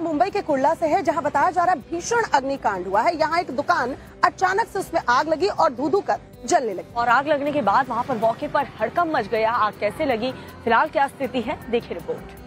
मुंबई के कुर्ला से है जहाँ बताया जा रहा है भीषण अग्निकांड हुआ है। यहाँ एक दुकान अचानक से उसमें आग लगी और धू धू कर जलने लगी। और आग लगने के बाद वहाँ पर मौके पर हड़कम मच गया। आग कैसे लगी? फ़िलहाल क्या स्थिति है? देखिए रिपोर्ट।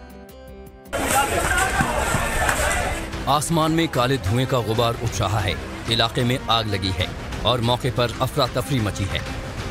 आसमान में काले धुएँ का गुबार उठ रहा है। इलाके में आग लगी है और मौके पर अफरा तफरी मची है।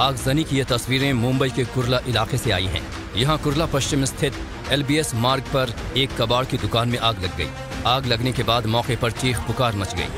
आगजनी की ये तस्वीरें मुंबई के कुरला इलाके से आई हैं। यहाँ कुरला पश्चिम स्थित एलबीएस मार्ग पर एक कबाड़ की दुकान में आग लग गई। आग लगने के बाद मौके पर चीख पुकार मच गई।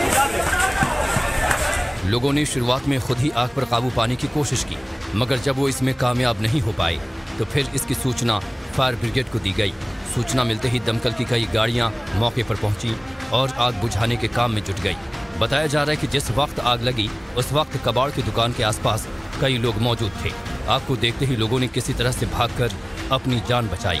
लोगों ने शुरुआत में खुद ही आग पर काबू पाने की कोशिश की, मगर जब वो इसमें कामयाब नहीं हो पाए तो फिर इसकी सूचना फायर ब्रिगेड को दी गई। सूचना मिलते ही दमकल की कई गाड़ियाँ मौके पर पहुँची और आग बुझाने के काम में जुट गई। बताया जा रहा है कि जिस वक्त आग लगी, उस वक्त कबाड़ की दुकान के आसपास कई लोग मौजूद थे। आग को देखते ही लोगों ने किसी तरह से भागकर अपनी जान बचाई।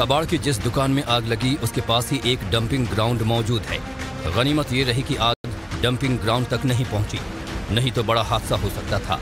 कबाड़ की जिस दुकान में आग लगी, उसके पास ही एक डंपिंग ग्राउंड मौजूद है। गनीमत ये रही कि आग डंपिंग ग्राउंड तक नहीं पहुँची। नहीं तो बड़ा हादसा हो सकता था।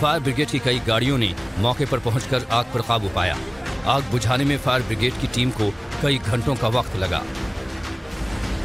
फायर ब्रिगेड की कई गाड़ियों ने मौके पर पहुंचकर आग पर काबू पाया। आग बुझाने में फायर ब्रिगेड की टीम को कई घंटों का वक्त लगा।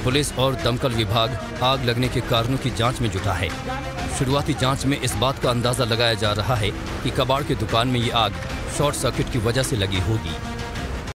पुलिस और दमकल विभाग आग लगने के कारणों की जाँच में जुटा है। शुरुआती जाँच में इस बात का अंदाज़ा लगाया जा रहा है कि कबाड़ की दुकान में ये आग शॉर्ट सर्किट की वजह से लगी होगी।